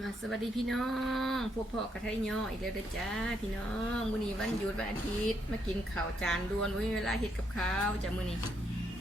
มาสวัสดีพี่น้องพวกพ่อกระไทยย่ออีกแล้วเด้อจ้าพี่น้องมื้อนี้วันหยุดวันอาทิตย์มากินข้าวจานด่วนไว้เวลาเฮ็ดกับข้าวจ้ะมื้อนี้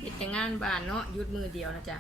เฮ็ดแต่งานบ้านเนาะหยุดมือเดียวนะจ๊ะ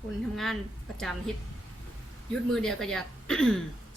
คุณทำงานประจำเฮ็ดหยุดมือเดียวก็อยาก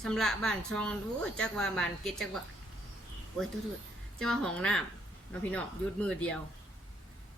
ชำระบ้านช่องโอ้จักว่าบ้านเกจักว่าโอ้ยทุกๆจักว่าห้องน้ำเนาะพี่น้องหยุดมือเดียว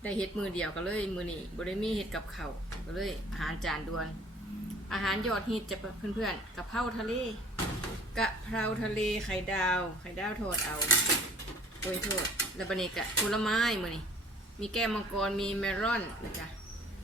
ได้เฮ็ดมือเดียวก็เลยมื้อนี้บ่ได้มีเฮ็ดกับข้าวก็เลยหาจานด่วน อาหารยอดฮิตจะเพื่อนๆกะเพราทะเลกะเพราทะเลไข่ดาว ไข่ดาวทอดเอาโอ้ยโทษแล้วบันนี้กะผลไม้มือนี่มีแก้มังกรมีเมลอนนะจ๊ะ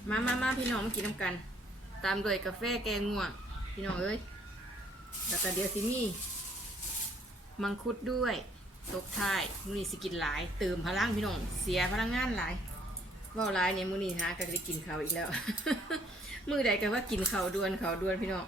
มามามาพี่น้องมากินน้ำกัน ตามด้วยกาแฟแกงง่วงพี่น้องเอ้ยแล้วก็เดี๋ยวสิมีมังคุดด้วยตกท้ายมือนี้สิกินหลายเติมพลังพี่น้องเสียพลังงานหลาย ว่าหลายเนี่ยมือนี้ฮะก็ได้กินเขาอีกแล้ว มือใดกันว่ากินเขาดวนเขาดวนพี่น้อง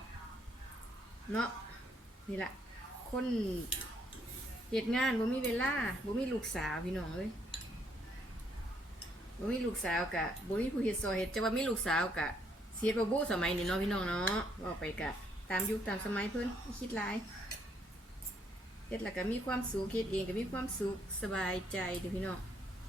เนาะนี่แหละคนเหตุงานบ่มีเวลาบ่มีลูกสาวพี่น้องเอ้ยบ่มีลูกสาวกะบ่มีผู้เฮ็ดซอยเฮ็ดจะว่ามีลูกสาวกะเสียบ่บูสมัยนี้เนาะพี่น้องเนาะว่าไปกะ ตามยุคตามสมัยเพิ่นอย่าคิดหลายเฮ็ดแล้วก็มีความสุขเฮ็ดเองก็มีความสุขสบายใจเด้อพี่น้อง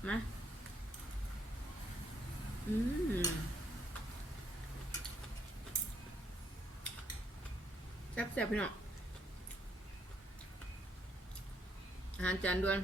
มา อืมแซ่บแซ่บพี่น้องอาหารจานด่วน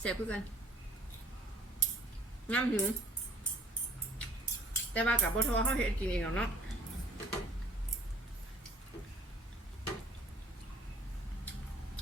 แซ่บเพื่อกันย่ำหิว แต่ว่ากับบทวเขาเห็ดกินเองหรอกเนาะ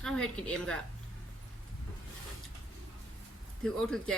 เขาเห็ดกินเองกะถือโอ้ถือใจ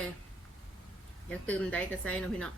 อยากเติมได้กระไซเนาะพี่น้อง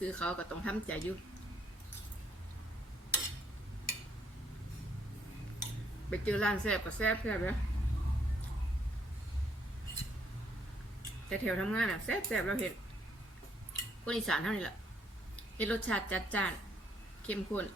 ซื้อเขาก็ต้องทำใจอยู่ไปเจอร้านแซ่บก็แซ่บแซ่บนะแต่แถวทำงานอะแซ่บแซ่บเราเห็นคนอีสานเท่านี้แหละเห็นรสชาติจัดจ้านเข้มข้น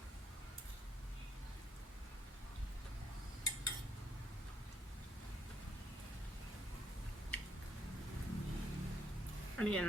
อันนี้อัน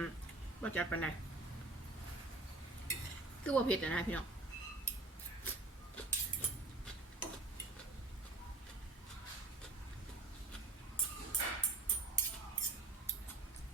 ว่าจัดปันไหน คือว่าเผ็ดนะพี่น้อง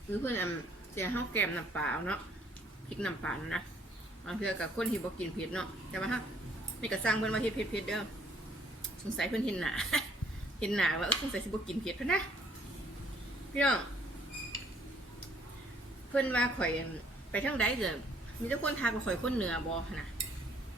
หรือเพื่อนอันเสียห้าแกมน้ำปลาเอาเนาะพริกน้ำปลานะบางเทื่อกับคนที่บอกกินเผ็ดเนาะแต่ว่าฮะนี่ก็สร้างเพื่อนว่าเฮ็ดเผ็ดเผ็ดเด้อสงสัยเพื่อนเห็นหนาเห็นหนาว่าสงสัยสิบอกกินเผ็ดเพื่อนนะพี่น้องเพื่อนว่าข่อยไปทางใดเด้อ มีแต่คนทากว่าข่อยคนเหนือบ่นะ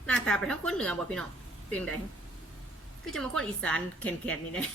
หน้าตาไปทางคนเหนือบ่พี่น้องเป็นไดคือจะมาคนอีสานแข็งๆนี่แหละ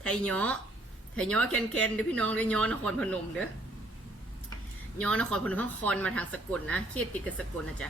ไทยเนาะไถย้อแคนแคนเด้อพี่น้องเด้อย้อนครพนมเด้อย้อนครพนมทั้งคอนมาทางสกลนะเขตติดกับสกลนะจ๊ะ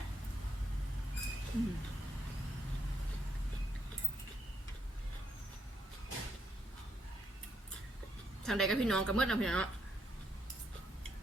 ทางใดกับพี่น้องกับเมื่อนะพี่น้อง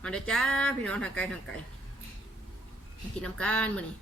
มาเด้อจ้าพี่น้องทางไกลทางไกล กินน้ำกันมือนี้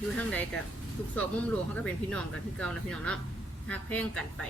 อยู่ทางใดกับทุกศอกมุมโลกเขาก็เป็นพี่น้องกันที่เก่านะพี่น้องเนาะหักแพ่งกันไป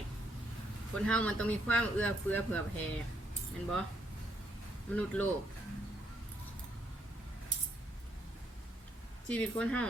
คนเฮามันต้องมีความเอื้อเฟื้อเผื่อแผ่เห็นบ่มนุษย์โลกชีวิตคนเฮา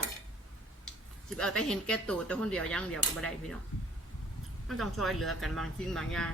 สิบเอาแต่เห็นแก่ตัวแต่คนเดียวอยังเดียวก็บ่ได้พี่น้องมันต้องช่วยเหลือกันบางสิ่งบางอย่าง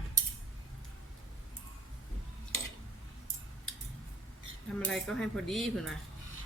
ทำอะไรก็ให้พอดีเพื่อนว่า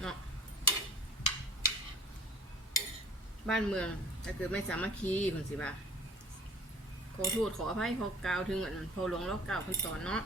เนาะบ้านเมืองถ้าเกิดไม่สามัคคีเพื่อนสิบ่าขอโทษขออภัยขอกล่าวถึงเหมือนพอหลวงแล้วกล่าวเพื่สอนเนาะ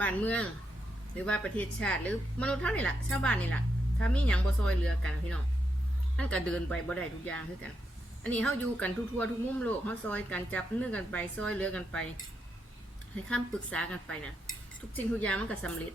บ้านเมือง หรือว่าประเทศชาติ หรือมนุษย์เท่านี่แหละชาวบ้านนี่แหละถ้ามีหยังบ่ซอยเหลือกันพี่น้อง นั่นก็เดินไปบ่ได้ทุกอย่างคือกัน อันนี้เฮาอยู่กันทุกทั่วทุกมุมโลกเฮาซอยกันจับมือกันไปซอยเลือกันไป ให้คำปรึกษากันไปนะทุกสิ่งทุกอย่างมันก็สำเร็จ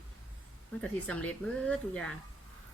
มันก็สิสำเร็จเบิดทุกอย่าง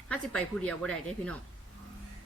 ถ้าสิไปผู้เดียวบ่ได้เด้พี่น้อง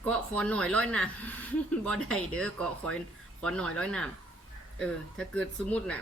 เกาะขอนหน่อยร้อยน้ำบ่ได้เด้อเกาะขอนขอนหน่อยร้อยน้ำเออ ถ้าเกิดสมมุติน่ะ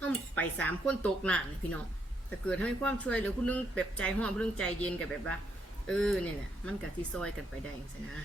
ต้องไปสามคนตกน้ำนี่พี่น้องถ้าเกิดให้ความช่วยเหลือผู้หนึงแบบใจห้อนผู้หนึงใจเย็นกับแบบว่า เออเนี่ยแหละมันก็สิซอยกันไปได้จังซี่นะ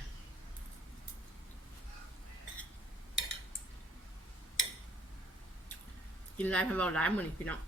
กินหลายพันเบาหลายมือนี่พี่น้อง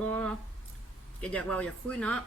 บ่ก็อยากเว้าอยากคุยเนาะ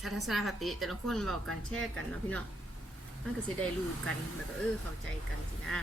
ทัศนคติ แต่ละคนเว้ากันแชร์กันเนาะพี่น้องมันก็สิได้รู้กันแล้วก็เออเข้าใจกันสินะ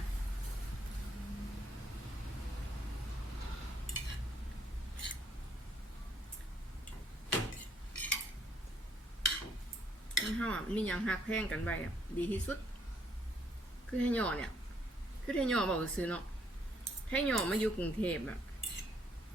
เฮาอะมีหยังฮักแพงกันไว้อะดีที่สุด คือให้ย่อเนี่ย คือให้ย่อบอกซื้อเนาะให้ย่อมาอยู่กรุงเทพอะ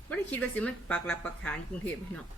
ไม่ได้คิดว่าสิมันปักหลักปักฐานกรุงเทพเนาะ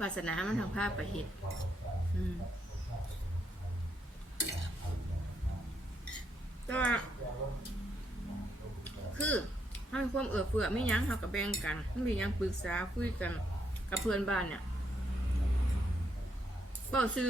วาสนามันทางภาพประเฮ็ดอืมแต่ว่าคือถ้ามีความเอื้อเฟื้อไม่ยั้งเขากับแบ่งกันไม่มียังปรึกษาคุยกันกับเพื่อนบ้านเนี่ย ก็ซื้อ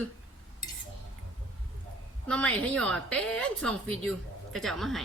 น้องใหม่ให้หยอเต้นช่องฟีดอยู่ก็จะเอามาให้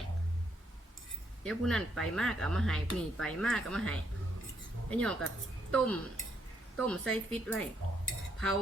เดี๋ยวผู้นั้นไปมากเอามาให้นี่ไปมากเอามาให้ให้หยอดกับต้ม ต้มใส่ฟิตไว้เผา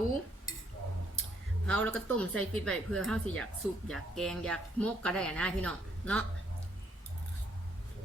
เผาแล้วก็ต้มใส่ฟิตไว้เพื่อเฮาสิอยากสุกอยากแกงอยากมกก็ได้นะพี่น้องเนาะ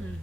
อืม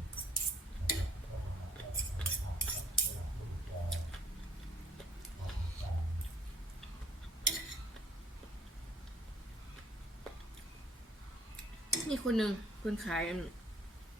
มีคนหนึ่งเพิ่นขาย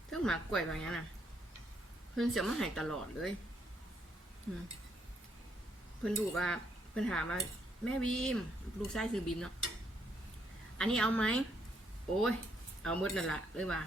เครื่องหมากกล้วยแบางอย่างน่ะเพิ่นเสียมาหายตลอดเลยเพิ่นดูว่าเพิ่นถามว่าแม่บีม ลูกชายซื้อบีมเนาะอันนี้เอาไหมโอ้ย เอาหมดนั่นละเลยว่า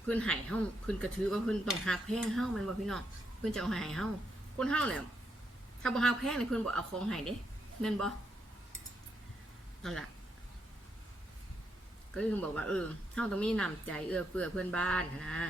เพิ่อนหายเฮ้าเพิ่อนกระถือว่าเพิ่อนต้องหักแพงเฮ้ามันบ่พี่น้องเพิ่อนจะเอาหายเฮ้าคนเฮ้าเนี่ยถ้าบ่หักแพงเนี่ยเพิ่อนบ่เอาของหายเด้แม่นบ่นั่นละ ก็คือบอกว่าเออเฮาต้องมีน้ำใจเอื้อเฟื้อเพื่อนบ้านนะ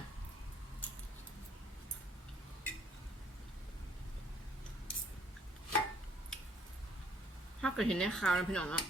ถ้าเกิดเห็นในข่าวนะพี่น้องเนาะ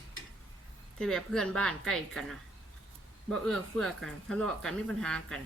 ที่แบบเพื่อนบ้านใกล้กันนะบ่เอื้อเฟื้อกันทะเลาะกันมีปัญหากัน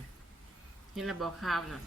เห็นแล้วบอกข่าวนะ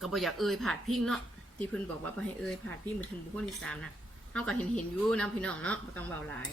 ก็บ่อยากเอ่ยผาดพิงเนาะที่เพิ่อนบอกว่าบ่ให้เอ่ยผาดพิงไปถึงบุคคลที่สามนะเฮาก็เห็นเห็นอยู่นะพี่น้องเนาะบ่ต้องเบาหลาย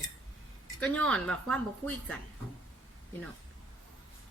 ก็ย้อนว่าความบ่คุยกันพี่น้อง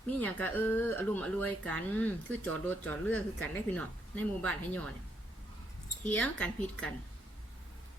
มีหยังก็เอออารมณ์อรวยกัน คือจอดรถจอดเรือคือกันได้พี่น้องในหมู่บ้านให้ย้อนเถียงกันผิดกัน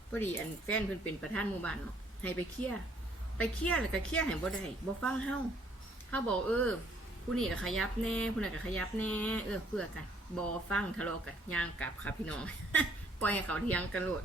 พอดีอันแฟนเพิ่นเป็นประธานหมู่บ้านเนาะให้ไปเคลียร์ไปเคลียร์แล้วก็เคลียร์ให้บ่ได้บ่ฟังเฮาเฮาบอกเออผู้นี้ก็ขยับแน่ผู้นั้นก็ขยับแน่เออเพื่อกันบ่ฟังทะเลาะกันย่างกลับครับพี่น้องปล่อยให้เขาเถียงกันโลด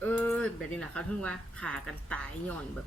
เออแบบนี้แหละเขาถึงว่าขากันตายย้อนแบบ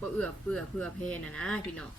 บ่เอื้อเพื่อเพื่อเพน่ะนะพี่น้อง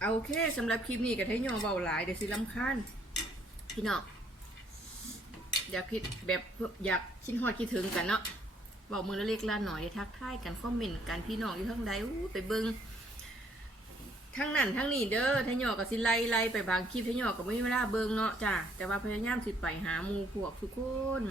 เอาโอเคสำหรับคลิปนี้ก็ให้ย่อเบาหลายเดี๋ยวสิรำคาญพี่น้องอยากคิดแบบอยากคิดฮอดคิดถึงกันเนาะบอกมือละเล็กละหน่อยทักทายกันคอมเมนต์กันพี่น้องอยู่ทั้งใดอู้ไปเบิงทั้งนั้นทั้งนี้เด้อทะยอกับสิไล่ไล่ไปบางคลิปทะยอกับไม่มีเวลาเบิงเนาะจ้ะแต่ว่าพยายามสิไปหามูพวกทุกคน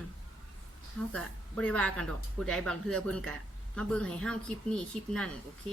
เฮาก็บ่ได้ว่ากันดอกผู้ใดบางเทือเพิ่นก็ มาเบิงให้เฮาคลิปนี้คลิปนั่นโอเค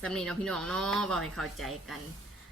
สำนีเนาะพี่น้องเนาะเว้าให้เข้าใจกัน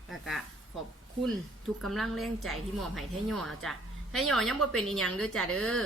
แล้วก็ขอบคุณทุกกำลังแรงใจที่มอบให้ทะยอเนาะจ้ะถ้หยอยังบ่เป็นอีหยังเด้อจ้าเด้อ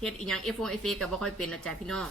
เฮ็ดอีหยังเอฟงเอฟเอก็บ่ค่อยเป็นนะจ้าพี่น้อง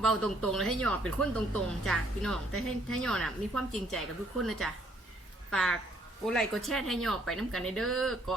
เว้าตรงๆแล้วให้หยอเป็นคนตรงๆจ้าพี่น้อง แต่ให้ห้หยอน่ะมีความจริงใจกับทุกคนนะจ้ะฝากกดไลกดแชร์ให้หยอไปน้ำกันในเด้อก็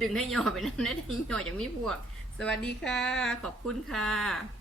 ดึงให้หยอไปน้ำได้ให้หยออย่างมีพวก สวัสดีค่ะ ขอบคุณค่ะ